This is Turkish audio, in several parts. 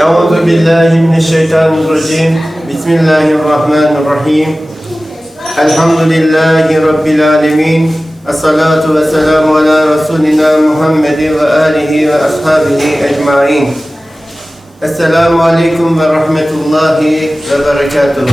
Euzu billahi mineşşeytanirracim. Bismillahirrahmanirrahim. Elhamdülillahi rabbil alamin. Essalatu vesselamu ala rasulina Muhammedin ve alihi ve ashabihi ecmaîn. Esselamu aleyküm ve rahmetullahi ve berekatuhu.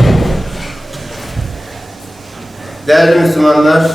Değerli Müslümanlar,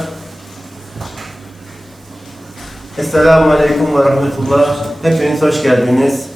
Esselamu Aleyküm ve Rahmetullah. Hepiniz hoş geldiniz.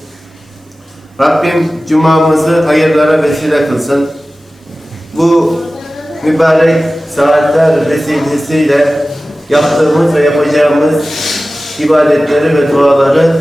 Rabbim cumamızı hayırlara vesile kılsın. Bu mübarek saatler vesilesiyle yaptığımız ve yapacağımız ibadetleri ve duaları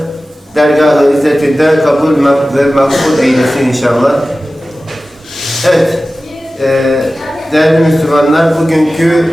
dergah-ı izzetinde kabul ve makbul eylesin inşallah. Evet, e, değerli Müslümanlar, bugünkü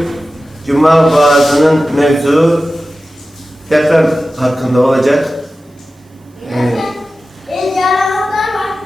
Cuma vaazının mevzu deprem hakkında olacak. E,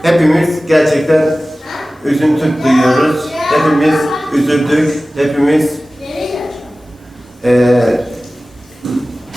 hepimiz gerçekten üzüntü duyuyoruz. Hepimiz üzüldük. Hepimiz e,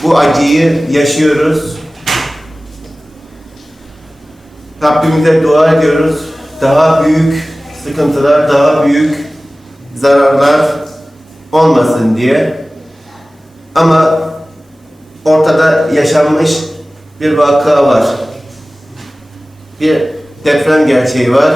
bu acıyı yaşıyoruz. Rabbimize dua ediyoruz. Daha büyük sıkıntılar, daha büyük zararlar olmasın diye. Ama ortada yaşanmış bir vaka var. Bir deprem gerçeği var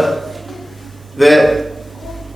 ve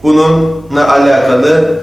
bununla alakalı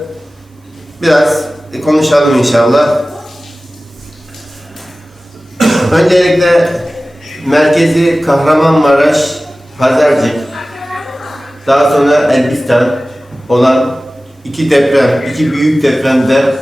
biraz konuşalım inşallah. Öncelikle merkezi Kahramanmaraş, Pazarcık, daha sonra Elbistan olan iki deprem, iki büyük depremde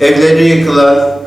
evleri yıkılan,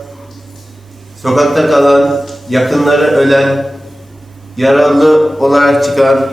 sokakta kalan, yakınları ölen, yaralı olarak çıkan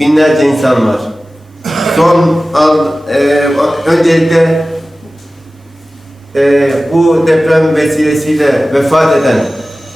binlerce insan var. Son al, e, öncelikle e, bu deprem vesilesiyle vefat eden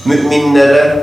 müminlere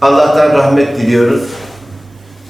Allah'tan rahmet diliyoruz.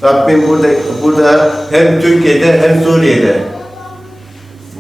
Rabbim burada, burada hem Türkiye'de hem Suriye'de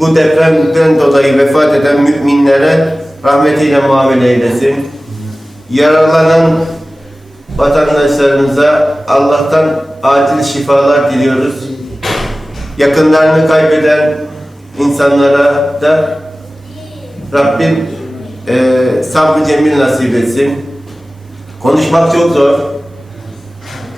bu depremden dolayı vefat eden müminlere rahmetiyle muamele eylesin. Yaralanan vatandaşlarımıza Allah'tan acil şifalar diliyoruz. Yakınlarını kaybeden insanlara da Rabbim e, sabrı cemil nasip etsin. Konuşmak çok zor.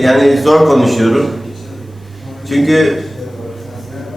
Yani zor konuşuyorum. Çünkü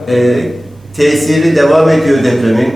e, tesiri devam ediyor depremin.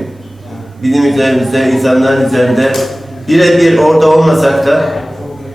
Bizim üzerimizde, insanların üzerinde. Birebir orada olmasak da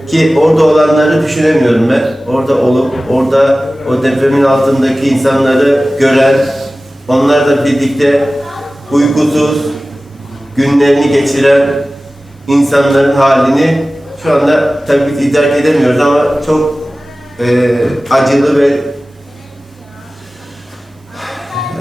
ki orada olanları düşünemiyorum ben. Orada olup, orada o depremin altındaki insanları gören, onlarla birlikte uykusuz günlerini geçiren insanların halini şu anda tabii ki idrak edemiyoruz ama çok e, acılı ve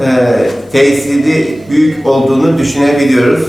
e, tesiri büyük olduğunu düşünebiliyoruz.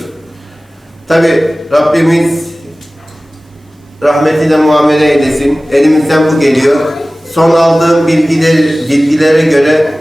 Tabi Rabbimiz rahmetiyle muamele eylesin. Elimizden bu geliyor. Son aldığım bilgiler, bilgilere göre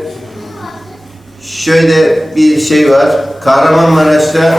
şöyle bir şey var. Kahramanmaraş'ta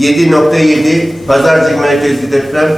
7.7 Pazarcık merkezli deprem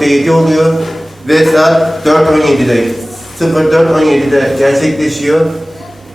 7.7 oluyor ve saat 4.17'de 04.17'de gerçekleşiyor.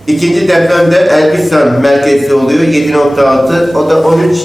İkinci depremde Elbistan merkezli oluyor 7.6 o da 13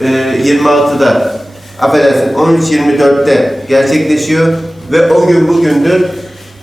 e, 26'da affedersin 13.24'te gerçekleşiyor ve o gün bugündür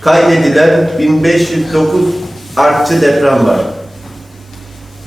kaydedilen 1509 artçı deprem var.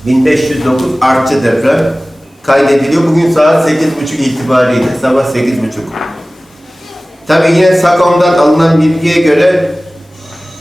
1509 artçı deprem kaydediliyor. Bugün saat 8.30 itibariyle, sabah 8.30. Tabi yine SAKOM'dan alınan bilgiye göre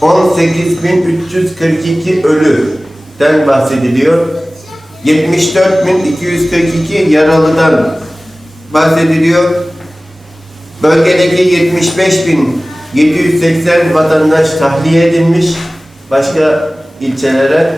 18.342 ölüden bahsediliyor. 74.242 yaralıdan bahsediliyor. Bölgedeki 75.780 vatandaş tahliye edilmiş başka ilçelere.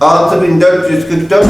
6444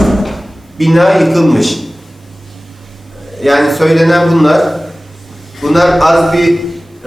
bina yıkılmış. Yani söylenen bunlar. Bunlar az bir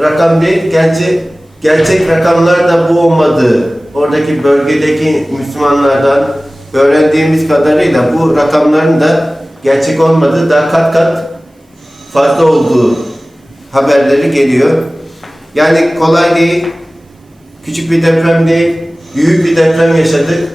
rakam değil. Gerçi gerçek rakamlar da bu olmadığı oradaki bölgedeki Müslümanlardan öğrendiğimiz kadarıyla bu rakamların da gerçek olmadığı daha kat kat fazla olduğu haberleri geliyor. Yani kolay değil, küçük bir deprem değil, büyük bir deprem yaşadık,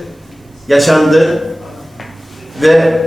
yaşandı ve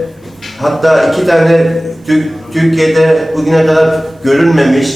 hatta iki tane Tür- Türkiye'de bugüne kadar görülmemiş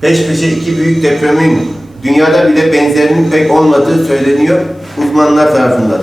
peş peşe iki büyük depremin dünyada bile benzerinin pek olmadığı söyleniyor uzmanlar tarafından.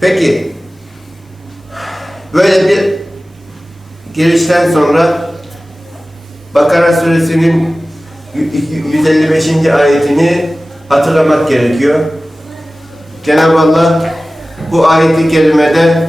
Peki böyle bir girişten sonra Bakara suresinin 155. ayetini hatırlamak gerekiyor. Cenab-ı Allah bu ayeti kerimede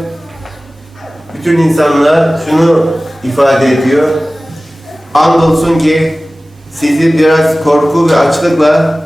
bütün insanlar şunu ifade ediyor. Andolsun ki sizi biraz korku ve açlıkla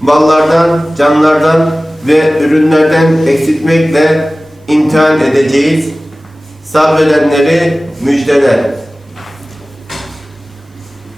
mallardan, canlardan ve ürünlerden eksiltmekle imtihan edeceğiz. Sabredenleri müjdeler.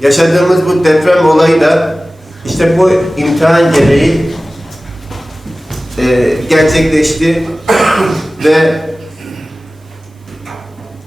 Yaşadığımız bu deprem olayı da işte bu imtihan gereği e, gerçekleşti ve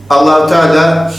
allah Teala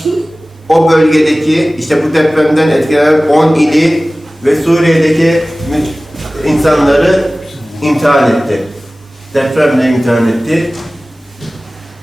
o bölgedeki işte bu depremden etkilenen 10 ili ve Suriye'deki insanları imtihan etti. Depremle imtihan etti.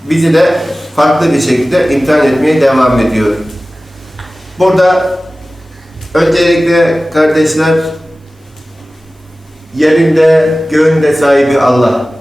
Bizi de farklı bir şekilde imtihan etmeye devam ediyor. Burada öncelikle kardeşler yerinde, göğünde sahibi Allah.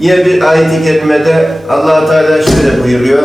Yine bir ayet-i kerimede allah Teala şöyle buyuruyor.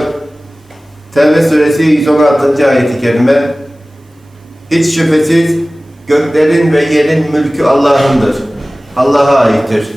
Tevbe suresi 116. ayet-i kerime. Hiç şüphesiz göklerin ve yerin mülkü Allah'ındır. Allah'a aittir.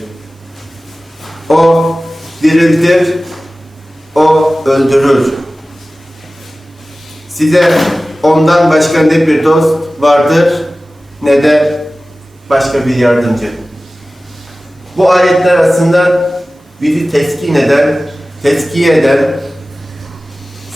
O diriltir, o öldürür. Size ondan başka ne bir dost vardır ne de başka bir yardımcı. Bu ayetler aslında bizi teskin eden, teskiye eden,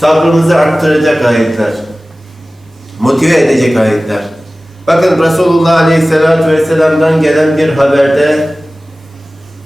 sabrımızı arttıracak ayetler. Motive edecek ayetler. Bakın Resulullah Aleyhisselatü Vesselam'dan gelen bir haberde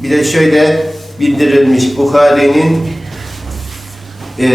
bir de şöyle bildirilmiş Bukhari'nin e,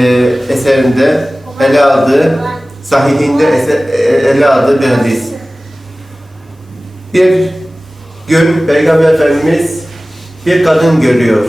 eserinde ele aldığı, sahihinde ese- e- ele aldığı bir hadis. Bir gün Peygamber Efendimiz bir kadın görüyor.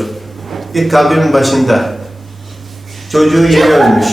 Bir kabrin başında. Çocuğu yeni ölmüş.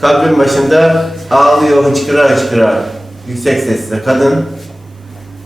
Kabrin başında ağlıyor hıçkıra hıçkıra. Yüksek sesle kadın.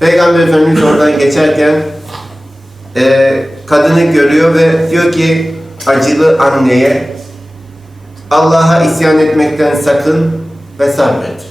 Peygamber Efendimiz oradan geçerken e, kadını görüyor ve diyor ki acılı anneye Allah'a isyan etmekten sakın ve sabret.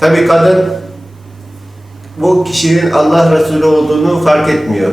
Tabi kadın bu kişinin Allah Resulü olduğunu fark etmiyor.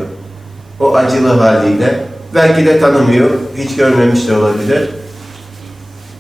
O acılı haliyle. Belki de tanımıyor. Hiç görmemiş de olabilir.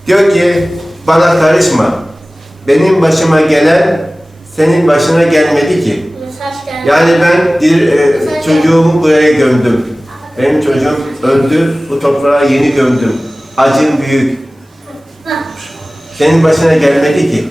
Diyor ki bana karışma. Benim başıma gelen senin başına gelmedi ki. Yani ben bir e, çocuğumu buraya gömdüm. Benim çocuğum öldü, bu toprağa yeni gömdüm. Acım büyük. Senin başına gelmedi ki.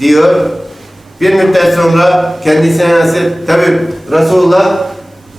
Diyor. Bir müddet sonra kendisine nasıl, tabi Resulullah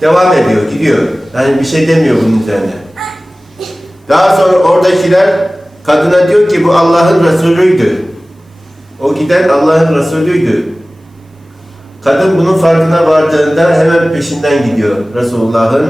devam ediyor, gidiyor. Yani bir şey demiyor bunun üzerine. Daha sonra oradakiler kadına diyor ki bu Allah'ın Resulüydü. O giden Allah'ın Resulüydü. Kadın bunun farkına vardığında hemen peşinden gidiyor Resulullah'ın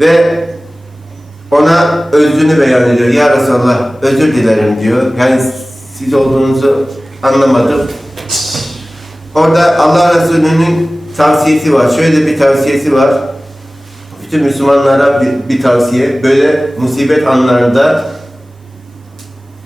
ve ona özrünü beyan ediyor. Ya Resulallah özür dilerim diyor. Yani siz olduğunuzu anlamadım. Orada Allah Resulü'nün tavsiyesi var. Şöyle bir tavsiyesi var. Bütün Müslümanlara bir, bir tavsiye. Böyle musibet anlarında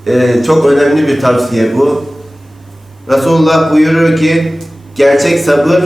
e, çok önemli bir tavsiye bu. Resulullah buyuruyor ki gerçek sabır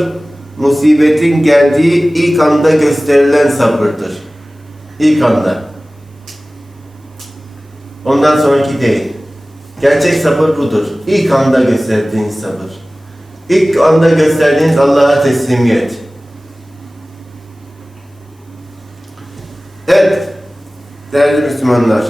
musibetin geldiği ilk anda gösterilen sabırdır. İlk anda. Ondan sonraki değil. Gerçek sabır budur. İlk anda gösterdiğiniz sabır. İlk anda gösterdiğiniz Allah'a teslimiyet. Evet, değerli Müslümanlar.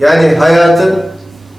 Yani hayatın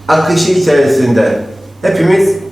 akışı içerisinde hepimiz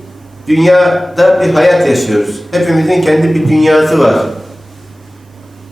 dünyada bir hayat yaşıyoruz. Hepimizin kendi bir dünyası var.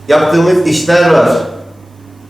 Yaptığımız işler var.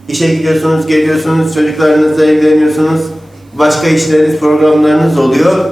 İşe gidiyorsunuz, geliyorsunuz, çocuklarınızla ilgileniyorsunuz. Başka işleriniz, programlarınız oluyor.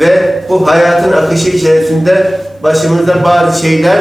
Ve bu hayatın akışı içerisinde başımıza bazı şeyler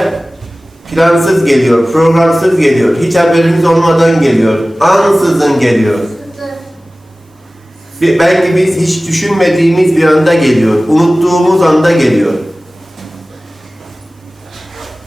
plansız geliyor, programsız geliyor, hiç haberimiz olmadan geliyor, ansızın geliyor. Belki biz hiç düşünmediğimiz bir anda geliyor, unuttuğumuz anda geliyor.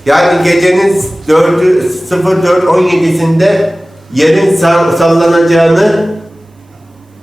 Yani gecenin 4'ü 04.17'sinde yerin sall- sallanacağını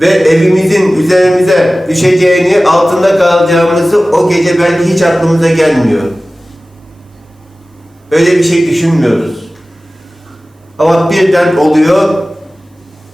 ve evimizin üzerimize düşeceğini, altında kalacağımızı o gece belki hiç aklımıza gelmiyor. Öyle bir şey düşünmüyoruz. Ama birden oluyor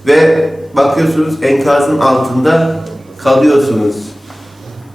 ve bakıyorsunuz enkazın altında kalıyorsunuz.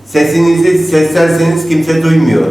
Sesinizi seslenseniz kimse duymuyor.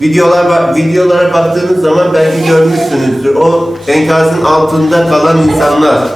Videolar videolara baktığınız zaman belki görmüşsünüzdür. O enkazın altında kalan insanlar.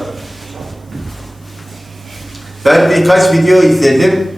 Ben birkaç video izledim.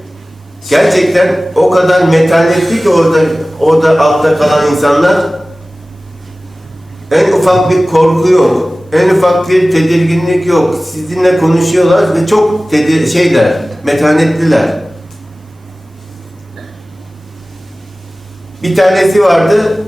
Gerçekten o kadar metanetli ki orada orada altta kalan insanlar. En ufak bir korku yok. En ufak bir tedirginlik yok. Sizinle konuşuyorlar ve çok tedir şeyler, metanetliler. Bir tanesi vardı.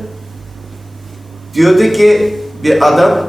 Diyordu ki bir adam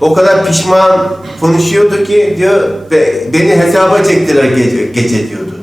o kadar pişman konuşuyordu ki diyor "Be- beni hesaba çektiler gece, gece diyordu.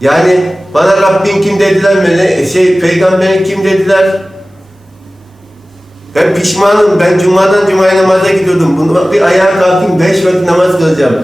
Yani bana Rabbin kim dediler mi? Şey peygamberin kim dediler? Ben pişmanım. Ben cumadan cumaya namaza gidiyordum. Bunu bir ayağa kalkayım beş vakit namaz kılacağım.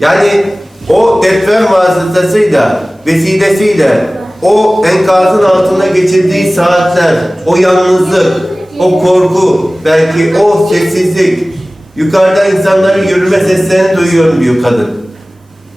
Yani o deprem vasıtasıyla, vesilesiyle o enkazın altında geçirdiği saatler, o yalnızlık, o korku, belki o sessizlik, yukarıda insanların yürüme seslerini duyuyorum diyor kadın.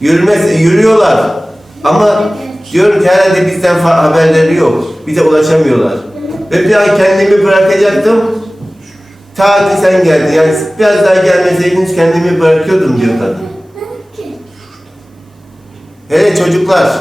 Yürüme, yürüyorlar ama diyorum ki herhalde bizden haberleri yok. Bize ulaşamıyorlar. Ve bir an kendimi bırakacaktım. Ta ki sen geldin. Yani biraz daha gelmeseydiniz kendimi bırakıyordum diyor kadın. Hele çocuklar.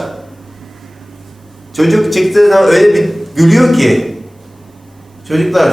Çocuk çıktığı zaman öyle bir gülüyor ki. Çocuklar.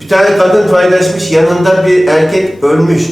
Bir tane kadın paylaşmış yanında bir erkek ölmüş.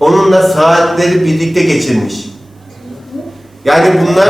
Onunla saatleri birlikte geçirmiş. Yani bunlar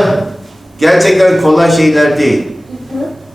gerçekten kolay şeyler değil.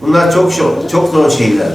Bunlar çok çok, çok zor şeyler.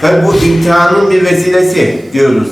Tabi bu imtihanın bir vesilesi diyoruz.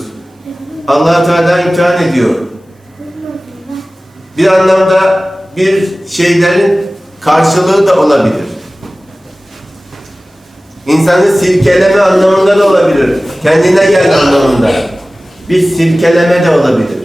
allah Teala imtihan ediyor. Bir anlamda bir şeylerin karşılığı da olabilir. İnsanı silkeleme anlamında da olabilir. Kendine gel anlamında. Bir silkeleme de olabilir.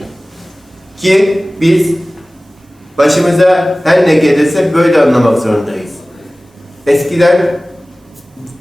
Ki biz başımıza her ne gelirse böyle anlamak zorundayız. Eskiden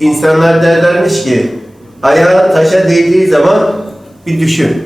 insanlar derlermiş ki ayağın taşa değdiği zaman bir düşün.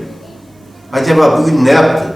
Acaba bugün ne yaptın?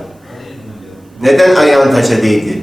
Neden ayağın taşa değdi?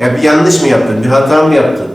Ya bir yanlış mı yaptın? Bir hata mı yaptın?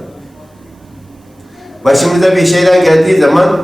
Başımıza bir şeyler geldiği zaman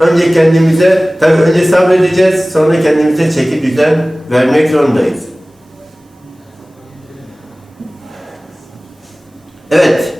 önce kendimize, tabii önce sabredeceğiz, sonra kendimize çeki düzen vermek zorundayız. Evet,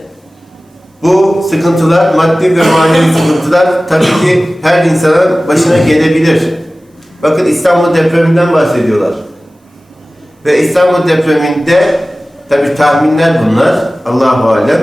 bu sıkıntılar, maddi ve manevi sıkıntılar tabii ki her insanın başına gelebilir. Bakın İstanbul depreminden bahsediyorlar. Ve İstanbul depreminde tabi tahminler bunlar Allahu alem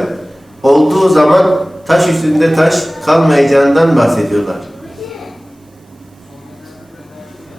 olduğu zaman taş üstünde taş kalmayacağından bahsediyorlar.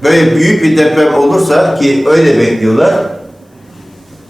Böyle büyük bir deprem olursa ki öyle bekliyorlar.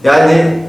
Yani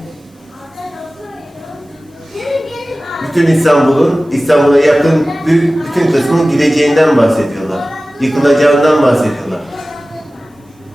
bütün İstanbul'un İstanbul'a yakın büyük bütün kısmının gideceğinden bahsediyorlar. Yıkılacağından bahsediyorlar.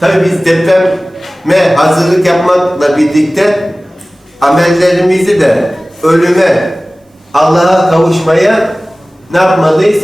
Tabii biz depreme hazırlık yapmakla birlikte amellerimizi de ölüme, Allah'a kavuşmaya ne yapmalıyız?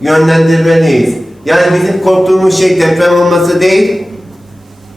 Yönlendirmeliyiz. Yani bizim korktuğumuz şey deprem olması değil,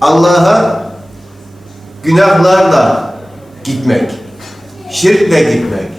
Allah'a günahlarla gitmek, şirkle gitmek.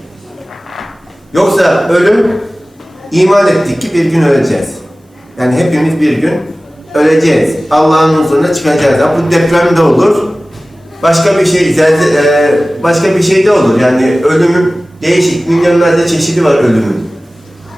Yoksa ölüm, iman ettik ki bir gün öleceğiz. Yani hepimiz bir gün öleceğiz. Allah'ın huzuruna çıkacağız. Ha, bu deprem de olur. Başka bir şey, e, başka bir şey de olur. Yani ölümün değişik milyonlarca çeşidi var ölümün.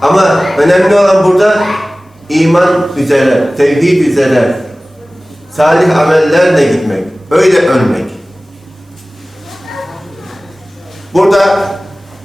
Ama önemli olan burada iman üzere, tevhid üzere, salih amellerle gitmek. Öyle ölmek. Burada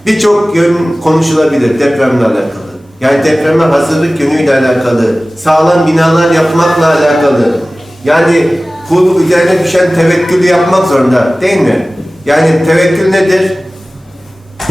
birçok yön konuşulabilir depremle alakalı. Yani depreme hazırlık yönüyle alakalı, sağlam binalar yapmakla alakalı. Yani kul üzerine düşen tevekkülü yapmak zorunda değil mi? Yani tevekkül nedir?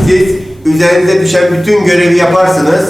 Siz üzerinize düşen bütün görevi yaparsınız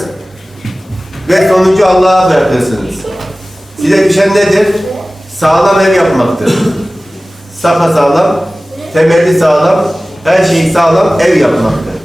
ve sonucu Allah'a bırakırsınız. Size düşen nedir? Sağlam ev yapmaktır. Sapa sağlam, temeli sağlam, her şeyi sağlam ev yapmaktır.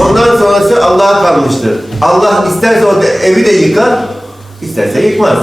Ondan sonrası Allah'a kalmıştır. Allah isterse o evi de yıkar, isterse yıkmaz.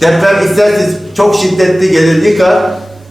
Deprem isterse çok şiddetli gelir yıkar,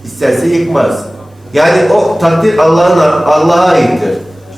isterse yıkmaz. Yani o takdir Allah'ın Allah'a aittir.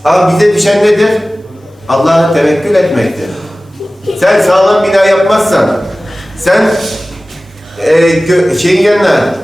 Ama bize düşen nedir? Allah'a tevekkül etmektir. Sen sağlam bina yapmazsan, sen e, şeyin yanına,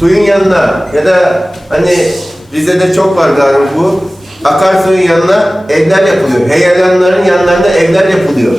suyun yanına ya da hani Rize'de çok var galiba bu. Akarsuyun yanına evler yapılıyor. Heyelanların yanlarında evler yapılıyor.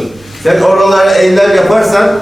Sen oralara evler yaparsan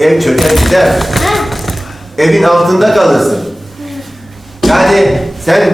ev çöker gider. Evin altında kalırsın. Yani sen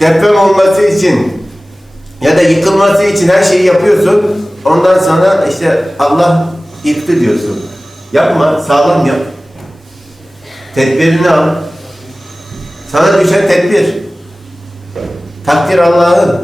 deprem olması için ya da yıkılması için her şeyi yapıyorsun. Ondan sonra işte Allah yıktı diyorsun. Yapma, sağlam yap. Tedbirini al. Sana düşen tedbir. Takdir Allah'ın.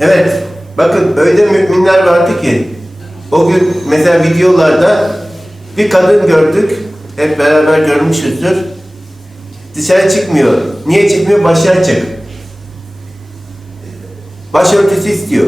Evet, bakın öyle müminler vardı ki o gün mesela videolarda bir kadın gördük, hep beraber görmüşüzdür. Dışarı çıkmıyor. Niye çıkmıyor? Başı açık. Başörtüsü istiyor.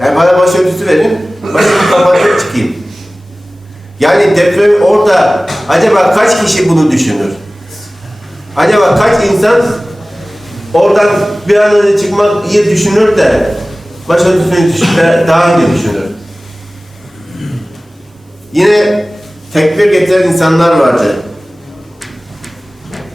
Yani bana başörtüsü verin, başımı kapatıp çıkayım. Yani deprem orada acaba kaç kişi bunu düşünür? Acaba kaç insan oradan bir an önce çıkmayı düşünür de başörtüsünü düşünür, daha önce düşünür? Yine tekbir getiren insanlar vardı.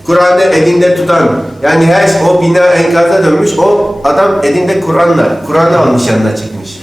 Kur'an'ı elinde tutan, yani her şey, o bina enkaza dönmüş, o adam elinde Kur'an'la, Kur'an'ı almış yanına çıkmış.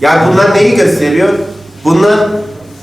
Yani bunlar neyi gösteriyor? Bunlar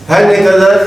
her ne kadar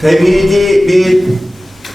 tevhidi bir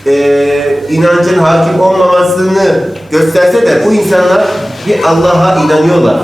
e, inancın hakim olmamasını gösterse de bu insanlar bir Allah'a inanıyorlar.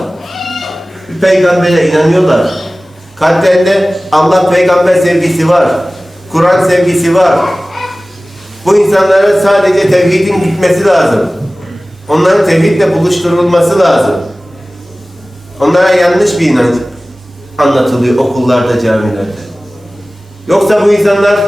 Bir peygambere inanıyorlar. Kalplerinde Allah peygamber sevgisi var. Kur'an sevgisi var. Bu insanlara sadece tevhidin gitmesi lazım. Onların tevhidle buluşturulması lazım. Onlara yanlış bir inanç anlatılıyor okullarda, camilerde. Yoksa bu insanlar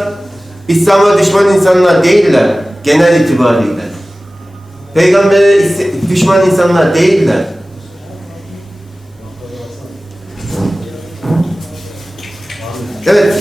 İslam'a düşman insanlar değiller genel itibariyle. Peygamber'e düşman insanlar değiller. Evet.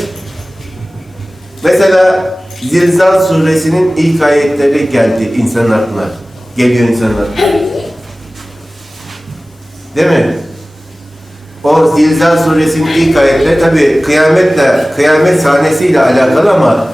Mesela Zilzal suresinin ilk ayetleri geldi insanın aklına. Geliyor insanın aklına. Değil mi? O Zilzal suresinin ilk ayetleri tabi kıyametle, kıyamet sahnesiyle alakalı ama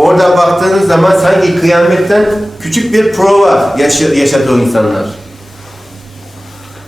orada baktığınız zaman sanki kıyametten küçük bir prova yaşı, yaşadı o insanlar.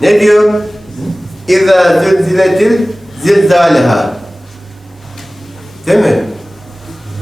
Ne diyor? İzâ zülziletil zilzâleha. Değil mi?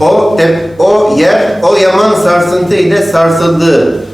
O, de, o yer, o yaman sarsıntı ile sarsıldığı,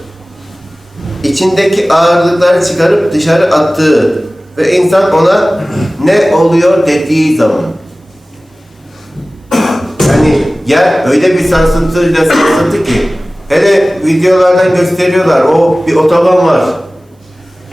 içindeki ağırlıkları çıkarıp dışarı attığı ve insan ona ne oluyor dediği zaman. Yer öyle bir sarsıntıyla sarsıntı ki, hele videolardan gösteriyorlar, o bir otoban var,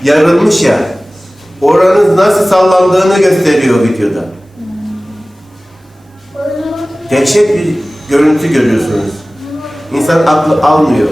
yarılmış ya, oranın nasıl sallandığını gösteriyor videoda. Dehşet bir görüntü görüyorsunuz. İnsan aklı almıyor.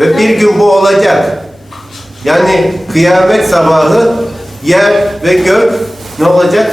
Ve bir gün bu olacak. Yani kıyamet sabahı yer ve gök ne olacak?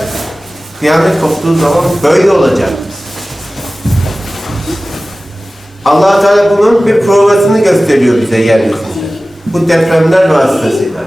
Kıyamet koptuğu zaman böyle olacak. allah Teala bunun bir provasını gösteriyor bize yeryüzünde. Bu depremler vasıtasıyla.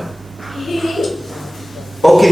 O ki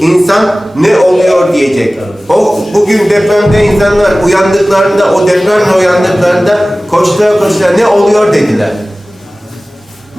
insan ne oluyor diyecek. O bugün depremde insanlar uyandıklarında, o depremle uyandıklarında koştura koştura ne oluyor dediler.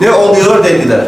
Ne oluyor dediler.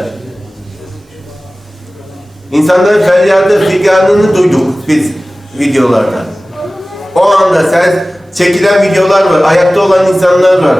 İnsanların feryadı, figanını duyduk biz videolarda. O anda sen çekilen videolar var, ayakta olan insanlar var.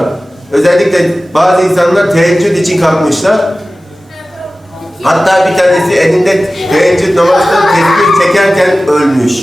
Özellikle bazı insanlar teheccüd için kalkmışlar. Hatta bir tanesi elinde teheccüd namazda tesbih çekerken ölmüş.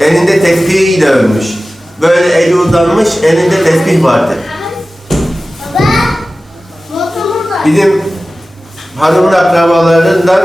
Elinde tesbihiyle ölmüş. Böyle eli uzanmış, elinde tesbih vardı. Bizim hanımın akrabalarından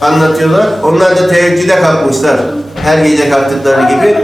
anlatıyorlar. Onlar da teheccüde kalkmışlar. Her gece kalktıkları gibi.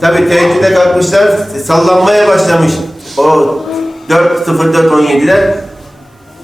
Tabii teheccüde kalkmışlar, sallanmaya başlamış o 4.04.17'ler.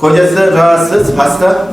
Kocası rahatsız, hasta,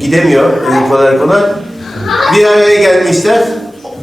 gidemiyor kolay kolay. Bir araya gelmişler,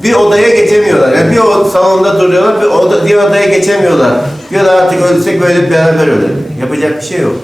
bir odaya geçemiyorlar. Yani bir salonda duruyorlar, bir oda, diğer odaya geçemiyorlar. Diyorlar artık ölsek böyle beraber ölelim. Yapacak bir şey yok.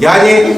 Yani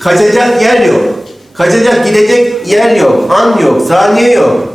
kaçacak yer yok. Kaçacak gidecek yer yok, an yok, saniye yok.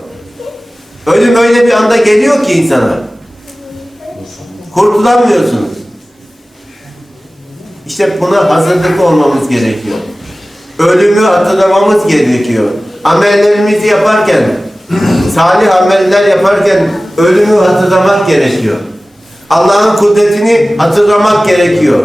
Ölüm öyle bir anda geliyor ki insana. Kurtulamıyorsunuz. İşte buna hazırlıklı olmamız gerekiyor. Ölümü hatırlamamız gerekiyor. Amellerimizi yaparken, salih ameller yaparken ölümü hatırlamak gerekiyor. Allah'ın kudretini hatırlamak gerekiyor.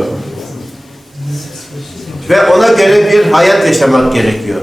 Ve ona göre bir hayat yaşamak gerekiyor.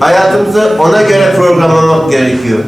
Hayatımızı ona göre programlamak gerekiyor.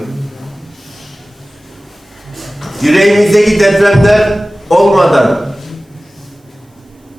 Yüreğimizdeki depremler olmadan,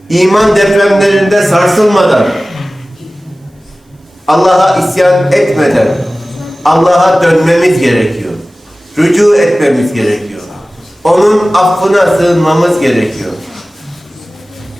iman depremlerinde sarsılmadan, Allah'a isyan etmeden, Allah'a dönmemiz gerekiyor. Rücu etmemiz gerekiyor. Onun affına sığınmamız gerekiyor.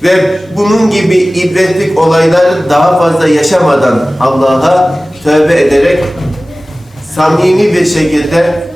Ve bunun gibi ibretlik olayları daha fazla yaşamadan Allah'a tövbe ederek samimi bir şekilde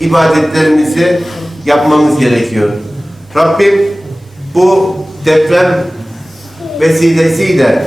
ibadetlerimizi yapmamız gerekiyor. Rabbim bu deprem vesilesiyle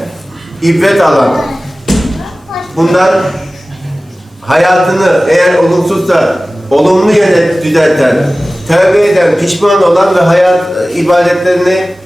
ibret alan, bunlar hayatını eğer olumsuzsa olumlu yöne düzelten, tövbe eden, pişman olan ve hayat ibadetlerini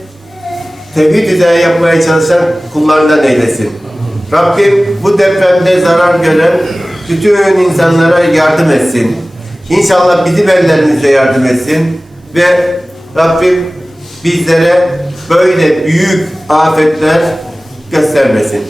tevhid üzere yapmaya çalışan kullarından eylesin. Rabbim bu depremde zarar gören bütün insanlara yardım etsin. İnşallah bizim ellerimizle yardım etsin ve Rabbim bizlere böyle büyük afetler göstermesin.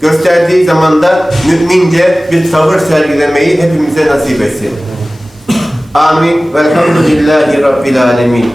Gösterdiği zaman da mümince bir tavır sergilemeyi hepimize nasip etsin. Amin. Velhamdülillahi Rabbil Alemin.